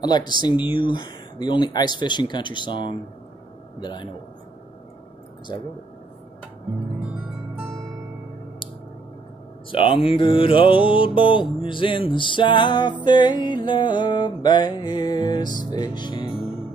I'd like to sing to you the only ice fishing country song that I know of, because I wrote it. Some good old boys in the south, they love bass fishing.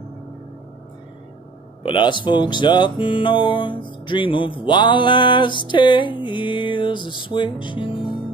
But us folks up north dream of walleyes, tails of swishing.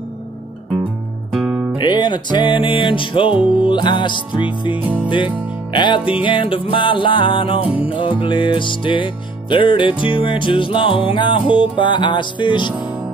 In a ten inch hole, ice three feet thick. At the end of my line on an Ugly Stik, 32 inches long. I hope I ice fish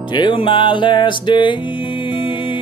till my last day.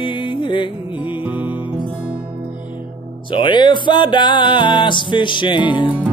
So if I die ice fishing,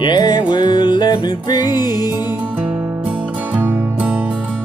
yeah, well, let me be.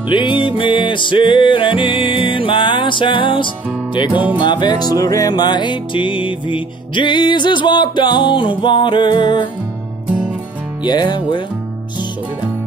Leave me sitting in my house. Take home my Vexilar and my ATV. Jesus walked on the water. Yeah, well, so did I.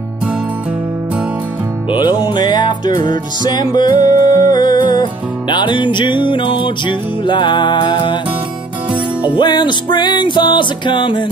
But only after December, not in June or July. When the spring thaws are coming,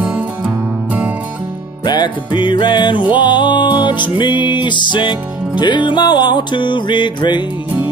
crack a beer and watch me sink to my watery grave.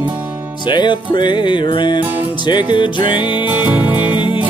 Say a prayer and take a drink.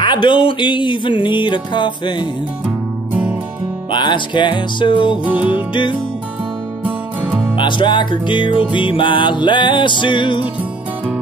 I don't even need a coffin. My castle will do. My striker gear will be my last suit,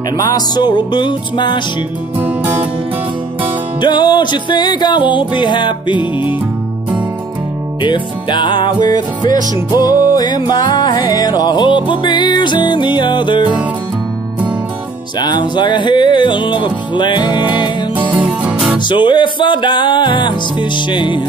and my Sorel boots my shoe. Don't you think I won't be happy? If I die with a fishing pole in my hand, a hope of beers in the other, sounds like a hell of a plan. So if I die fishing,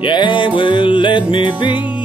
yeah, well, let me be.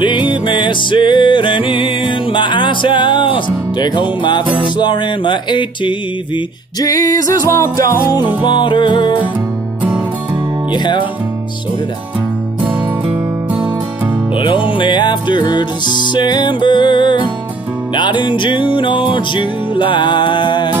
Leave me sitting in my ice house. Take home my Vexilar and my ATV. Jesus walked on the water. Yeah, so did I. But only after December, not in June or July.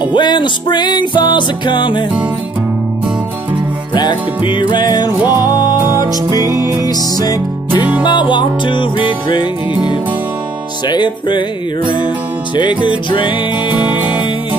When the spring falls are coming, crack a beer and watch me sink to my watery grave. Say a prayer and take a drink.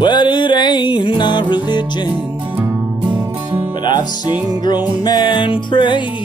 Well, it ain't a religion, but I've seen grown men pray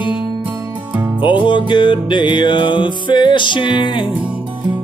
for a good day of fishing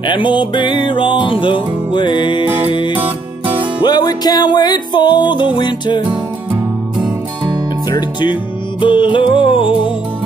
and more beer on the way. Well, we can't wait for the winter and 32 below.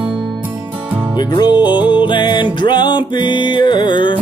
We grow old and grumpier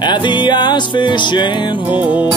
at the ice fishing hole.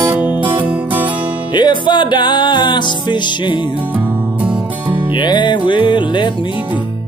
If I die ice fishing, yeah, well, let me be.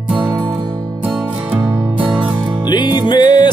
Leave me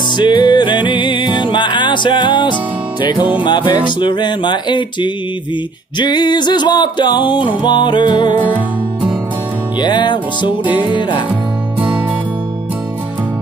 ice house. Take home my Vexilar and my ATV. Jesus walked on water. Yeah, well, so did I.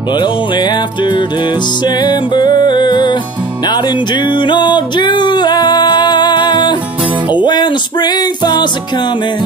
But only after December, not in June or July. When the spring thaws are coming,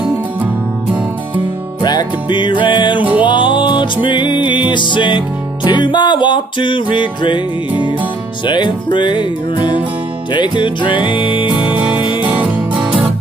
crack a beer and watch me sink to my watery grave. Say a prayer and take a drink.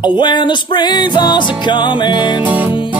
When the spring thaws are coming,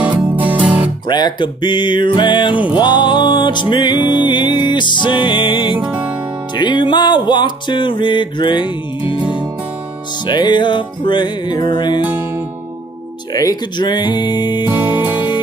crack a beer and watch me sink to my watery grave. Say a prayer and take a drink.